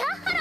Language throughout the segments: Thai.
ยัฮโล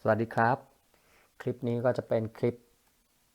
สวัสดีครับ คลิปนี้ก็จะเป็นคลิป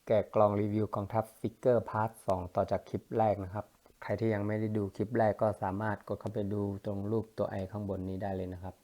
แกะกล่องรีวิวกองทัพฟิกเกอร์พาร์ทสต่อจากคลิปแรกนะครับ ใครที่ยังไม่ได้ดูคลิปแรกก็สามารถกดเข้าไปดูตรงรูปตัวไอข้างบนนี้ได้เลยนะครับ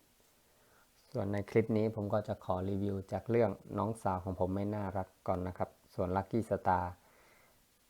ส่วนในคลิปนี้ผมก็จะขอรีวิวจากเรื่องน้องสาวของผมไม่น่ารักก่อนนะครับ ส่วนลัคกี้สตาร์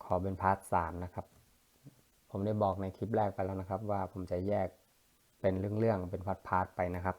ขอเป็นพาร์ทสนะครับ ผมได้บอกในคลิปแรกไปแล้วนะครับ ว่าผมจะแยก เป็นเรื่องๆเป็นพาร์ทๆไปนะครับ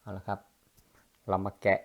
เอาละครับ เรามาแกะ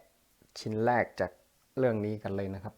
ชิ้นแรกจากเรื่องนี้กันเลยนะครับ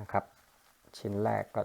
นะครับ ชิ้นแรกก็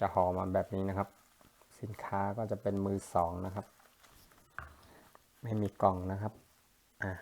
จะห่อมาแบบนี้นะครับ สินค้าก็จะเป็นมือสองนะครับ ไม่มีกล่องนะครับอะ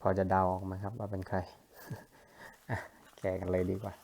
พอจะเดาออกไหมครับว่าเป็นใครแกะกันเลยดีกว่า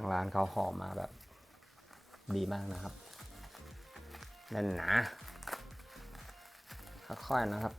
างร้านเขาห่อมาแบบ ดีมากนะครับนั่นนะค่อยๆนะครับ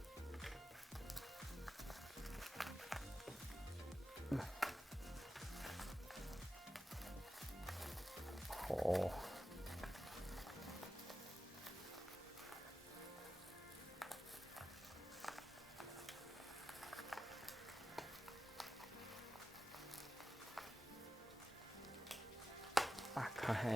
ให้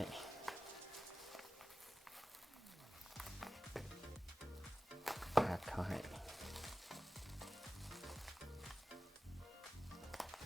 ปักเข้าให้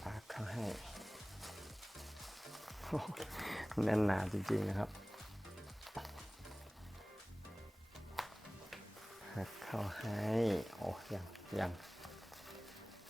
ปักเข้าให้โอ้โหแน่นหนาจริงๆนะครับหักเข้าให้ โอ้ยังยัง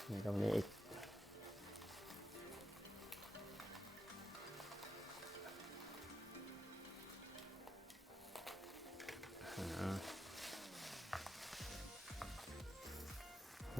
มีตรงนี้อีก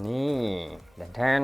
นี่แดนแทน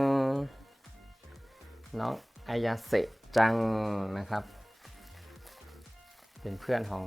น้องอายาเสะจังนะครับ เป็นเพื่อนของ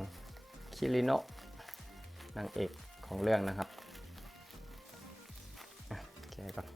คิริโนะนางเอกของเรื่องนะครับโอะแกะก่อน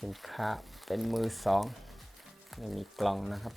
สินค้าเป็นมือสองไม่มีกล่องนะครับ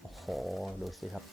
โอ้โห ดูสิครับ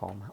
ขอมา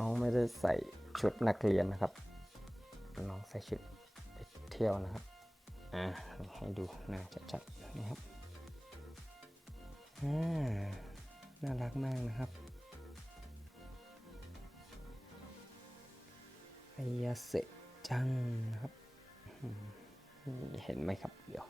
น้องไม่ได้ใส่ชุดนักเรียนนะครับ น้องใส่ชุดไปเที่ยวนะครับ อ่าให้ดูหน้าชัดๆนี่ครับอ่าน่ารักมากนะครับไอยาเสะจังนะครับ เห็นไหมครับ เดี๋ยว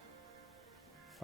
ไฟ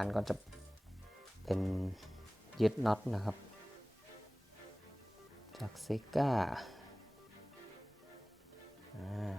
านก็จะเป็นยึดน็อตนะครับ จากเซกาอ่า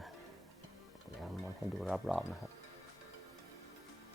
เดี๋ยวมนให้ดูรอบๆนะครับ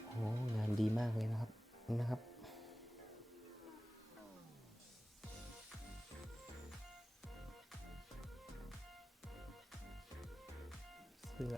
โอ้งานดีมากเลยนะครับนะครับเสื้อ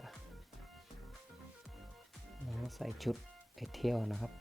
น้องใส่ชุดไปเที่ยวนะครับ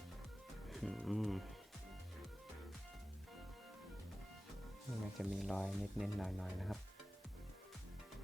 มันจะมีรอยนิดๆหน่อยๆนะครับ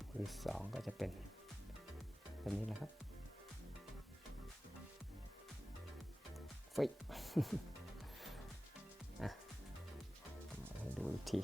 คือสองก็จะเป็นแบบนี้นะครับฟิอะดูอีกที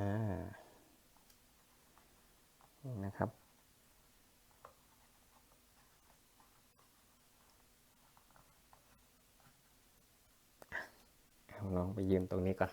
อ่านี่นะครับเอาลองไปยืนตรงนี้ก่อน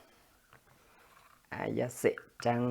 อายาเสจัง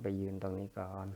ไปยืนตรงนี้ก่อน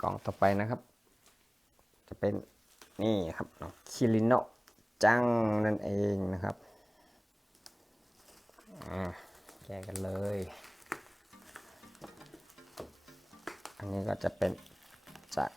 กล่องต่อไปนะครับ จะเป็นนี่ครับน้องคิริโนจังนั่นเองนะครับ อ่า แกะกันเลย อันนี้ก็จะเป็นจาก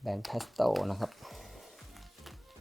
แบรนด์แพสโตนะครับ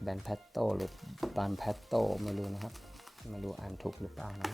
แบรนด์แพสโตหรือบานแพสโตไม่รู้นะครับ ไม่รู้อ่านถูกหรือเปล่านะ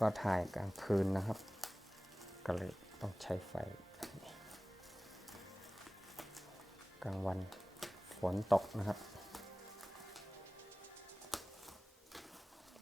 ก็ถ่ายกลางคืนนะครับ ก็เลยต้องใช้ไฟ กลางวันฝนตกนะครับ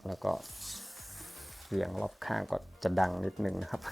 แล้วก็เสียงรอบข้างก็จะดังนิดนึงนะครับ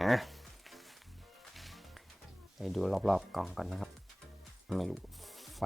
อะไปดูรอบๆกล่องก่อนนะครับ ไม่รู้ไฟ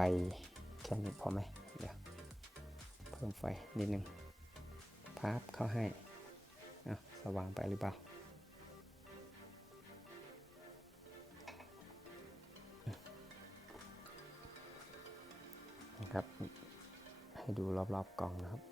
แค่นี้พอไหมเดี๋ยวเพิ่มไฟนิดนึง พับเข้าให้อะสว่างไปหรือเปล่านะครับ ให้ดูรอบๆกล่องนะครับ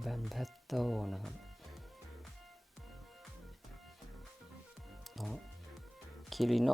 แบนแพตโตนะครับอ๋อคิริโน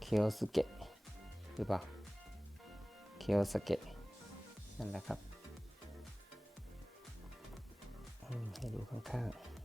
เคียวสเกะหรือเปล่า คียวสเกะนั่นแหละครับให้ดูข้างๆ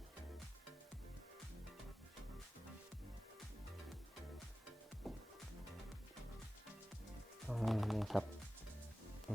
นี่ครับ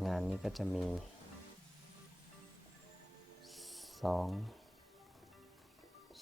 งานนี้ก็จะมีสอง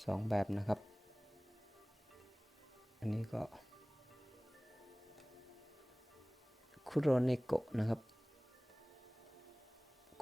สองแบบนะครับ อันนี้ก็ คุโรเนโกะนะครับ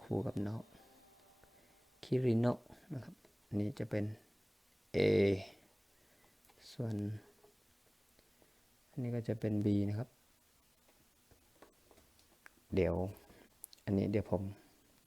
คู่กับน้องคิริโนะนะครับอันนี้จะเป็น A ส่วน อันนี้ก็จะเป็น B นะครับ เดี๋ยว อันนี้เดี๋ยวผม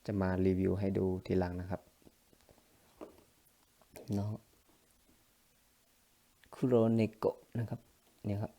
จะมารีวิวให้ดูทีหลังนะครับเนาะคุโรเนโกะนะครับ เนี่ยครับ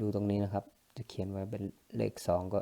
ดูตรงนี้นะครับ จะเขียนไว้เป็นเลขสองก็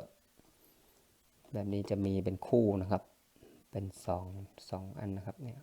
แบบนี้จะมีเป็นคู่นะครับ เป็นสองสองอันนะครับเนี่ย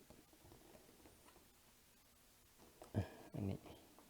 อันนี้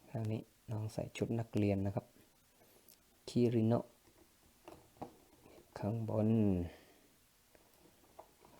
ข้างนี้น้องใส่ชุดนักเรียนนะครับคิริโนข้างบน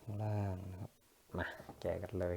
ข้างล่างนะครับ มาแกะกันเลย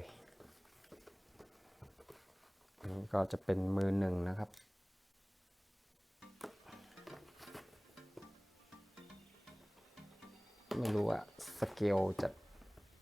อันนี้ก็จะเป็นมือหนึ่งนะครับ ไม่รู้ว่าสเกลจะ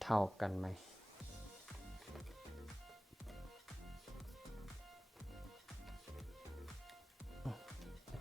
เท่ากันไหม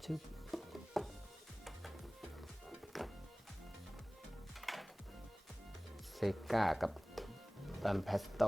ชื่อเซกากับบัมเพสโต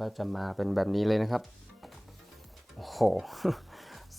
ก็จะมาเป็นแบบนี้เลยนะครับ โอ้โห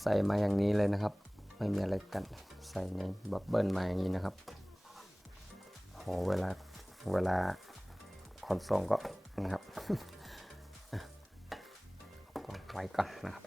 ใส่มาอย่างนี้เลยนะครับ ไม่มีอะไรกัน ใส่ในบับเบิ้ลมาอย่างนี้นะครับโหเวลาเวลาขนส่งก็นี่ครับกล่องไว้ก่อนนะครับ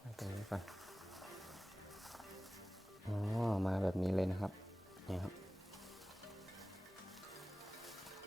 ไว้ตรงนี้ก่อนอ๋อมาแบบนี้เลยนะครับนี่ครับ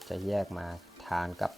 จะแยกมาทานกับ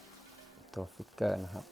ตัวฟิกเกอร์นะครับ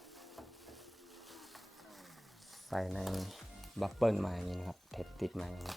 ใส่ในบับเบิลมาอย่างนี้นะครับเทปติดมาอย่างนี้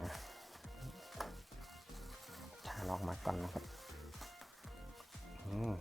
อะอกมาก่อนนะครับอืม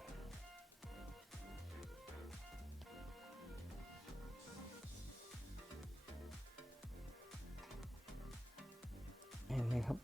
เห็นไหมครับ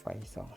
ไฟสอง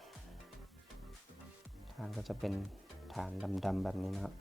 ฐานก็จะเป็น ฐานดำๆแบบนี้นะครับ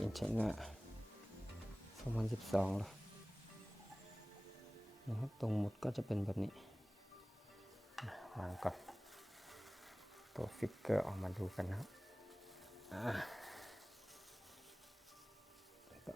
อินเชนเนอร์2012แล้วนะครับตรงหมุดก็จะเป็นแบบนี้วางก่อนตัวฟิกเกอร์ออกมาดูกันนะครับอะแล้วก็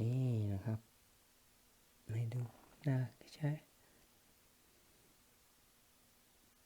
นี่นะครับ ให้ดูหน้าใช่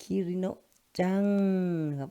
คิริโนะ จังครับ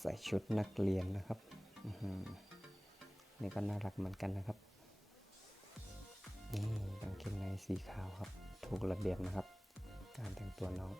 ใส่ชุดนักเรียนนะครับนี่ก็น่ารักเหมือนกันนะครับนี่กางเกงในสีขาวครับ ถูกระเบียบนะครับ การแต่งตัวน้อง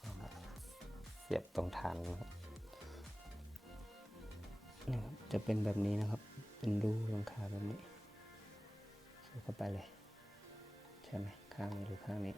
เอามาเสียบตรงฐานนะครับจะเป็นแบบนี้นะครับ เป็นรูหลังคาแบบนี้ใส่เข้าไปเลย ใช่ไหมข้างนี้หรือข้างนี้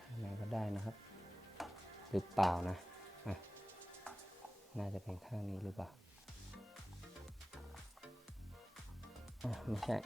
ข้างไหนก็ได้นะครับ หรือเปล่านะอะน่าจะเป็นข้างนี้หรือเปล่าอะไม่ใช่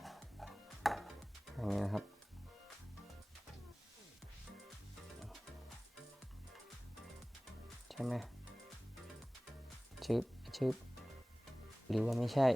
ข้างนี้นะครับใช่ไหมชึบชึบ หรือว่าไม่ใช่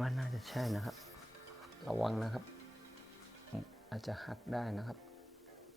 ว่าน่าจะใช่นะครับ ระวังนะครับ อาจจะหักได้นะครับ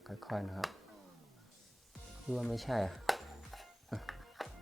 ค่อยๆนะครับหรือว่าไม่ใช่อะ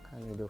ข้างนี้ดู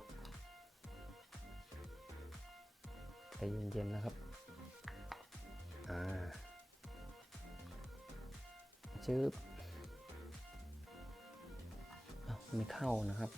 ใจเย็นๆนะครับ อ่าชืบ ไม่เข้านะครับ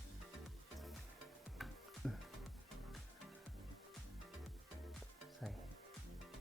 ใส่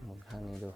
หมุนข้างนี้ดู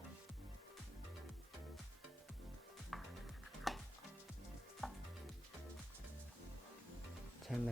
ใช่ไหม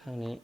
ข้างนี้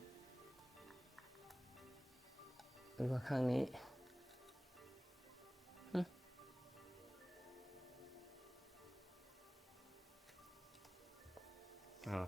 หรือว่าข้างนี้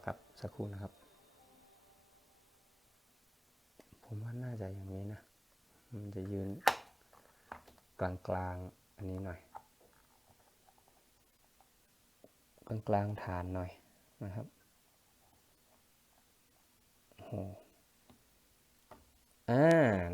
ครับ สักครู่นะครับ ผมว่าน่าจะอย่างนี้นะ มันจะยืนกลางกลางๆอันนี้หน่อยกลางกลางๆฐานหน่อยนะครับโอ้โหอ่า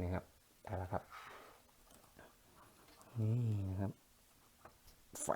นี่ครับ ได้แล้วครับ นี่นะครับ ไฟ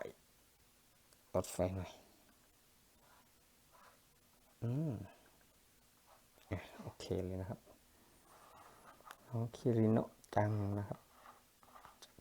ลดไฟหน่อย อืมโอเคเลยนะครับน้องคิริโนะจังนะครับ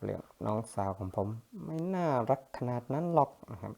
เรื่องน้องสาวของผมไม่น่ารักขนาดนั้นหรอกนะครับ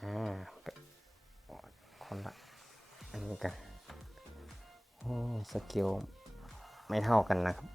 อ่าเป็นคนละอันนี้กันโอ้สกิลไม่เท่ากันนะครับ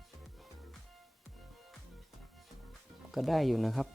ก็ได้อยู่นะครับ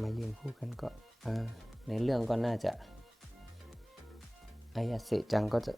มายืนคู่กันก็ในเรื่องก็น่าจะอายาเสจังก็จะ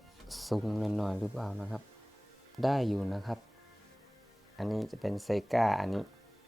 สูงหน่อยๆหรือเปล่านะครับ ได้อยู่นะครับ อันนี้จะเป็นเซกาอันนี้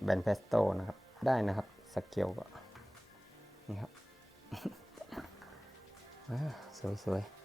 แบนเพสโตนะครับ ได้นะครับสเกลก็นี่ครับสวยๆ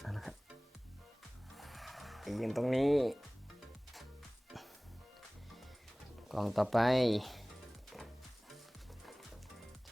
เอาละครับยืนตรงนี้ กล่องต่อไป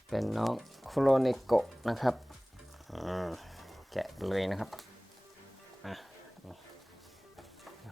เป็นน้องโคโรเนโกะนะครับแกะเลยนะครับ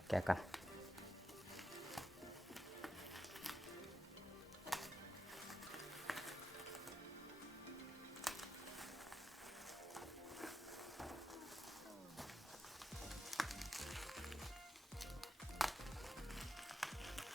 แกะกัน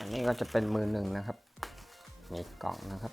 นนี้ก็จะเป็นมือหนึ่งนะครับ มีกล่องนะครับ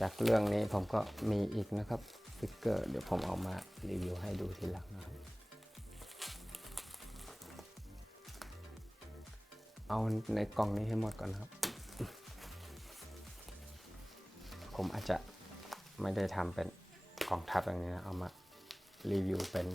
จากเรื่องนี้ผมก็มีอีกนะครับฟิกเกอร์เดี๋ยวผมเอามารีวิวให้ดูทีหลังนะครับ เอาในกล่องนี้ให้หมดก่อนนะครับ ผมอาจจะไม่ได้ทำเป็น กล่องทับอย่างนี้นะเอามารีวิวเป็น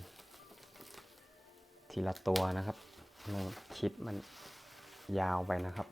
ทีละตัวนะครับเนื่องคลิปมันยาวไปนะครับ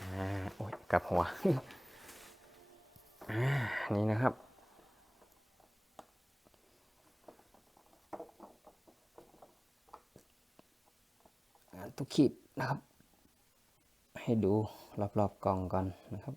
อ่าโอ้ยกับหัวอ่านี่นะครับอ่าตุกขีบนะครับ ให้ดูรอบๆกล่องก่อนนะครับ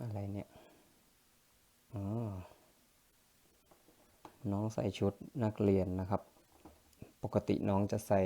อะไรเนี่ย น้องใส่ชุดนักเรียนนะครับ ปกติน้องจะใส่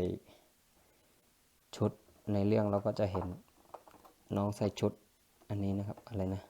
ชุดในเรื่องเราก็จะเห็น น้องใส่ชุดอันนี้นะครับ อะไรนะ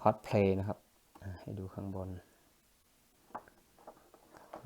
คอสเพลย์นะครับ ให้ดูข้างบน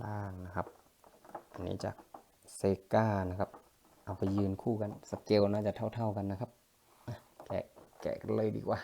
ล่างนะครับ อันนี้จากเซกานะครับ เอาไปยืนคู่กัน สเกลน่าจะเท่า ๆกันนะครับ แกะแกะกันเลยดีกว่า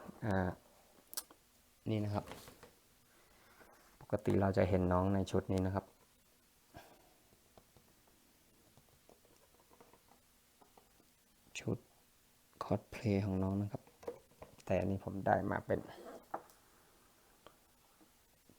อ่า นี่นะครับ ปกติเราจะเห็นน้องในชุดนี้นะครับ ชุดคอสเพลย์ของน้องนะครับ แต่อันนี้ผมได้มาเป็น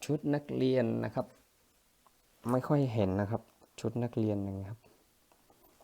ชุดนักเรียนนะครับ ไม่ค่อยเห็นนะครับ ชุดนักเรียนย่างนี้ครับ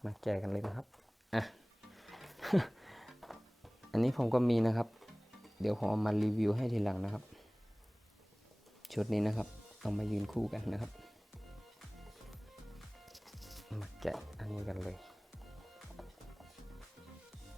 มาแจกกันเลยนะครับอะอันนี้ผมก็มีนะครับ เดี๋ยวผมเอามารีวิวให้ทีหลังนะครับ ชุดนี้นะครับ เอามายืนคู่กันนะครับ มาแกะอันนี้กันเลย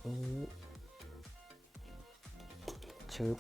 อู้ชึบ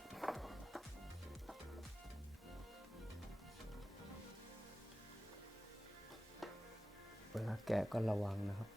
เวลาแกะก็ระวังนะครับ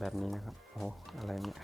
แบบนี้นะครับ โอ้อะไรเนี่ย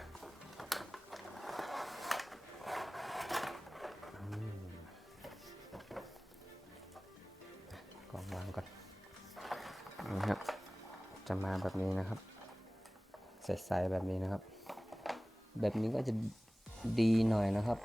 กล่องวางก่อน นี่ครับ จะมาแบบนี้นะครับ ใสๆแบบนี้นะครับ แบบนี้ก็จะดีหน่อยนะครับ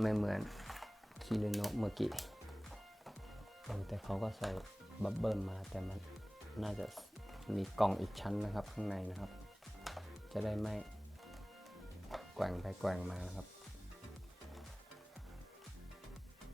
ไม่เหมือนคิริโนะเมื่อกี้แต่เขาก็ใส่บับเบิลมาแต่มันน่าจะ มีกล่องอีกชั้นนะครับข้างในนะครับ จะได้ไม่แกว่งไปแกว่งมานะครับ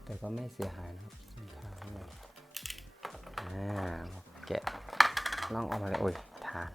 แต่ก็ไม่เสียหายนะครับสินค้าข้างในอ่าแกะล่องออกมาเลยโอ้ยทาน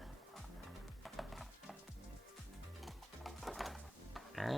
อ่า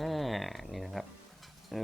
นี่นะครับ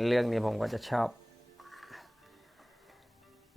เรื่องนี้ผมก็จะชอบ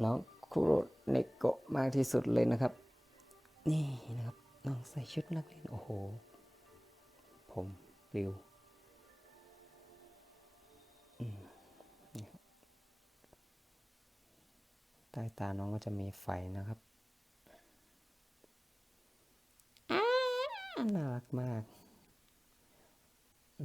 น้องคุโรเนโกะมากที่สุดเลยนะครับ นี่นะครับน้องใส่ชุดนักเรียนโอ้โห ผมปลิวใต้ตาน้องก็จะมีไฟนะครับอ้าน่ารักมาก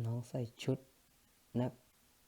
น้องใส่ชุดนัก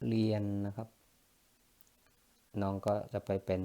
เรียนนะครับ น้องก็จะไปเป็น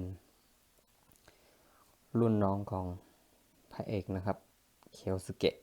รุ่นน้องของ ระเอกนะครับ เคียวสเกะ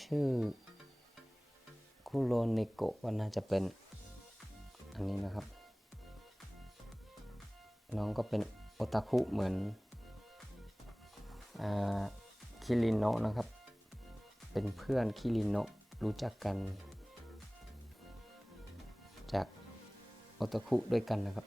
ชื่อคุโรเนโกะว่าน่าจะเป็นอันนี้นะครับ น้องก็เป็นโอตาคุเหมือนอคิริโนะนะครับ เป็นเพื่อนคิริโนะรู้จักกัน โอตาคุด้วยกันนะครับ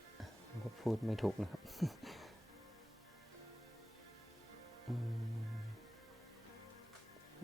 ก็พูดไม่ถูกนะครับ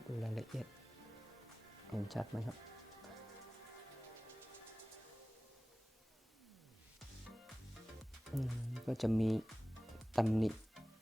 ดูรายละเอียดเห็นชัดไหมครับก็จะมีตำหนิ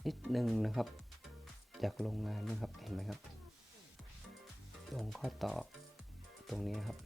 นิดนึงนะครับ จากโรงงานนะครับเห็นไหมครับตรงข้อต่อตรงนี้ครับ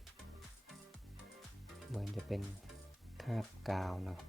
เหมือนจะเป็น คาบกาวนะครับ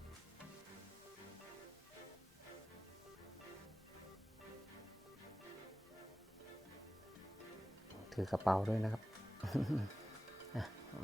ถือกระเป๋าด้วยนะครับ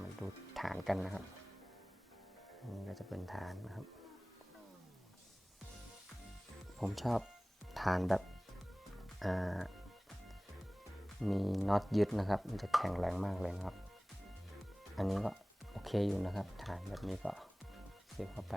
มาดูฐานกันนะครับอันนี้ก็จะเป็นฐานนะครับ ผมชอบฐานแบบมีน็อตยึดนะครับ มันจะแข็งแรงมากเลยนะครับ อันนี้ก็โอเคอยู่นะครับ ฐานแบบนี้ก็ เสียบเข้าไป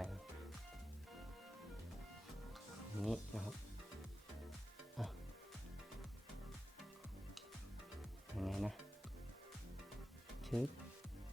อย่างนี้นะครับยังไงนะชึบ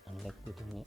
อันเล็กอยู่ตรงนี้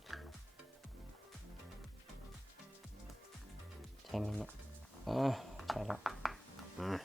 ใช่ไหมเนี่ยอ่าใช่แล้วอืม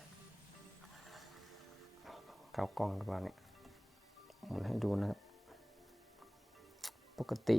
เกากล้องหรือเปล่าเนี่ยหมุนให้ดูนะครับ ปกติ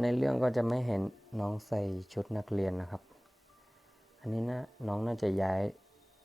ในเรื่องก็จะไม่เห็น น้องใส่ชุดนักเรียนนะครับ อันนี้นะน้องน่าจะย้าย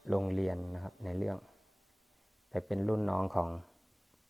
โรงเรียนนะครับในเรื่อง ไปเป็นรุ่นน้องของ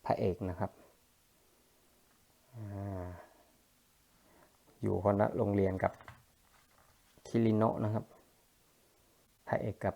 พระเอกนะครับอยู่คนละโรงเรียนกับคิริโนะนะครับพระเอกกับ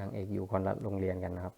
นางเอกอยู่คนละโรงเรียนกันนะครับ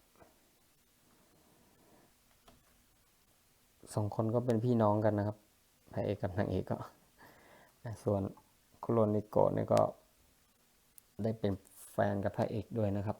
สองคนก็เป็นพี่น้องกันนะครับพระเอกกับนางเอกก็ส่วน คุโรนิโกะเนี่ยก็ได้เป็นแฟนกับพระเอกด้วยนะครับ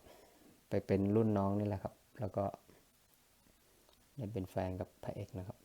ไปเป็นรุ่นน้องนี่แหละครับ แล้วก็ได้เป็นแฟนกับพระเอกนะครับ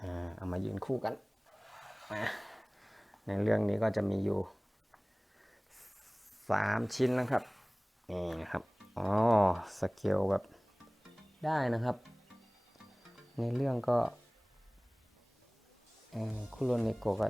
อาเอามายืนคู่กัน ในเรื่องนี้ก็จะมีอยู่สามชิ้นนะครับ นี่นะครับ อ๋อ สเกลแบบได้นะครับ ในเรื่องก็ คุโรเนโกะก็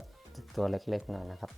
ตัวเล็กๆหน่อยนะครับ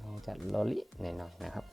น้องจะโลลิหน่อยๆนะครับ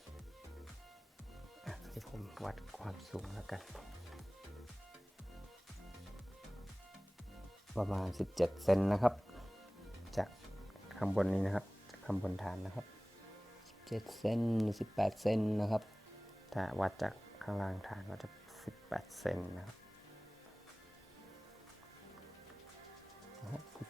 อะเดี๋ยวผมวัดความสูงแล้วกัน ประมาณ 17 เซนนะครับ จากข้างบนนี้นะครับจากข้างบนฐานนะครับ 17 เซน18 เซนนะครับ ถ้าวัดจากข้างล่างฐานก็จะ 18 เซนนะครับ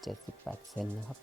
สิบเจ็ดสิบแปดเซนนะครับ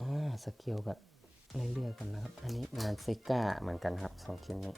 อ่า สเกลแบบเรือกันนะครับ อันนี้งานซิก้าเหมือนกันครับสองชิ้นนี้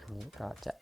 อันนี้ก็จะ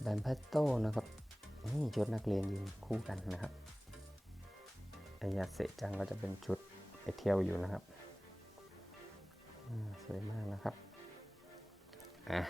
แบนพัตโต้นะครับนี่ชุดนักเรียนยืนคู่กันนะครับไอยาเซจังก็จะเป็นชุดไปเที่ยวอยู่นะครับอ่าสวยมากนะครับ อะ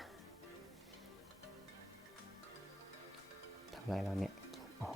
เท่าไรแล้วเนี่ยโอ้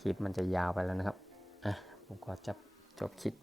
คลิปมันจะยาวไปแล้วนะครับอะผมก็จะจบคลิป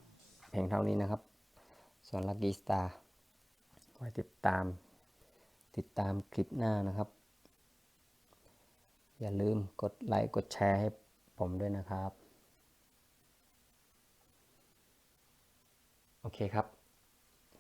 เพียงเท่านี้นะครับ ส่วนลักกี้สตาร์ไว้ติดตาม ติดตามคลิปหน้านะครับ อย่าลืมกดไลค์กดแชร์ให้ผมด้วยนะครับ โอเคครับ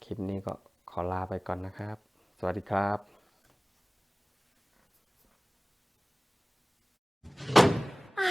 คลิปนี้ก็ขอลาไปก่อนนะครับ สวัสดีครับ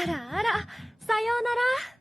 あらあらさようなら。